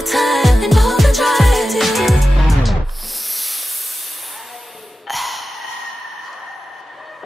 the time and all the drive.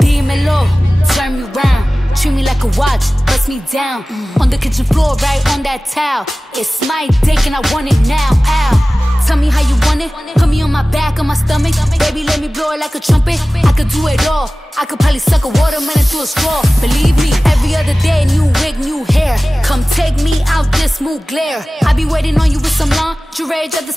Dímelo, turn me round. Treat me like a watch, bust me down. On the kitchen floor, right on that towel. It's my dick and I want it now. Ow. Tell me how you want it. Put me on my back, on my stomach. Baby, let me blow it like a trumpet. I could do it all. I could probably suck a watermelon through a straw. Believe me, every other day, new wig, new hair. Come take me out this smooth glare. I be waiting on you with some lingerie. Drop this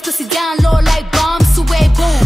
pussy down low like bombs. Away, boom.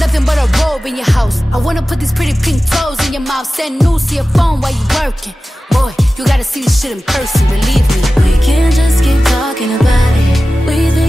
Nothing but a robe in your house. I wanna put these pretty pink toes in your mouth. Send news to your phone while you working. Boy, you gotta see this shit in person, believe me. We can't just keep talking about it. We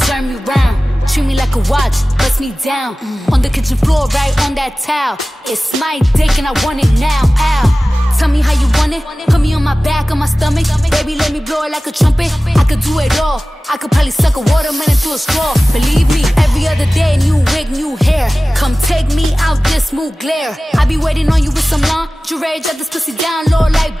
turn me round. Treat me like a watch, bust me down. On the kitchen floor, right on that towel. It's my dick and I want it now. Ow. Tell me how you want it. Put me on my back, on my stomach. Baby, let me blow it like a trumpet. I could do it all. I could probably suck a watermelon through a straw. Believe me, every other day, new wig, new hair. Come take me out this smooth glare. I be waiting on you with some lingerie. Drop this pussy down low like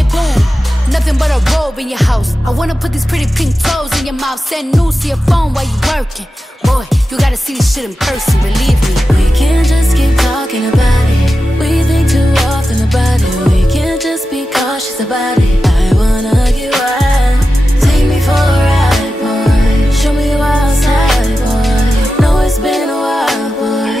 nothing but a robe in your house. I wanna put these pretty pink toes in your mouth. Send news to your phone while you working. Boy, you gotta see this shit in person, believe me. We can't just keep talking about it. We think too often about it. We can't just be cautious about it. I wanna get wild. Take me for a ride, boy. Show me you outside, boy. Know it's been a while, boy.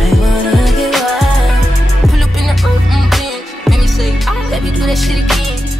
I wanna get wild. Pull up in the mm mm, mm. Make me say, oh, let me do that shit again.